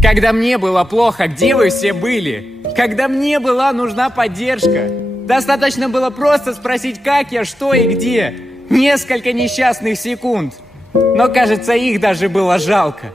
Когда мне было плохо, где вы все были? Когда мне была нужна поддержка? Достаточно было просто спросить, как я, что и где. Несколько несчастных секунд. Но, кажется, их даже было жалко.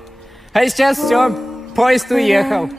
А сейчас все, поезд уехал.